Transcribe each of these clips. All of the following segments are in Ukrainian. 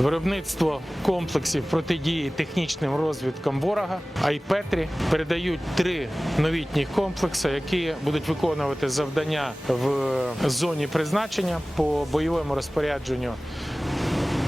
Виробництво комплексів протидії технічним розвідкам ворога Айпетрі передають три новітні комплекси, які будуть виконувати завдання в зоні призначення по бойовому розпорядженню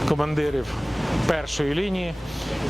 командирів першої лінії.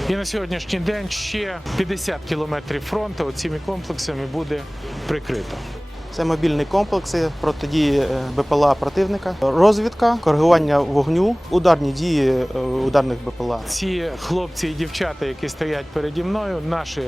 І на сьогоднішній день ще 50 кілометрів фронту цими комплексами буде прикрито. Це мобільні комплекси протидії е, БПЛА противника, розвідка, коригування вогню, ударні дії е, ударних БПЛА. Ці хлопці і дівчата, які стоять переді мною, наші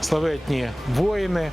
славетні воїни,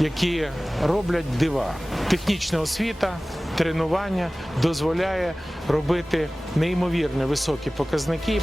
які роблять дива. Технічна освіта, тренування дозволяє робити неймовірно високі показники.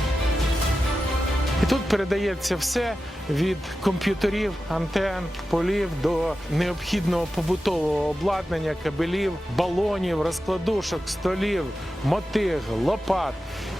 І тут передається все від комп'ютерів, антен, полів до необхідного побутового обладнання, кабелів, балонів, розкладушок, столів, мотиг, лопат.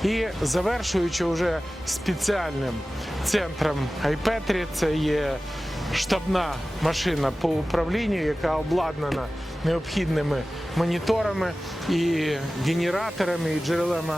І завершуючи вже спеціальним центром Айпетрі, це є штабна машина по управлінню, яка обладнана необхідними моніторами і генераторами, і джерелами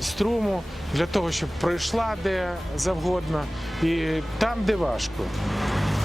струму для того, щоб пройшла де завгодно, і там, де важко.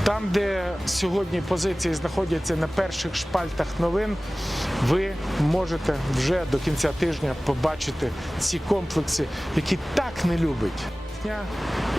Там, де сьогодні позиції знаходяться на перших шпальтах новин, ви можете вже до кінця тижня побачити ці комплекси, які так не любить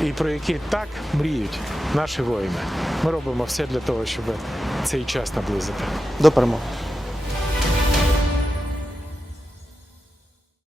і про які так мріють наші воїни. Ми робимо все для того, щоб цей час наблизити. До перемоги.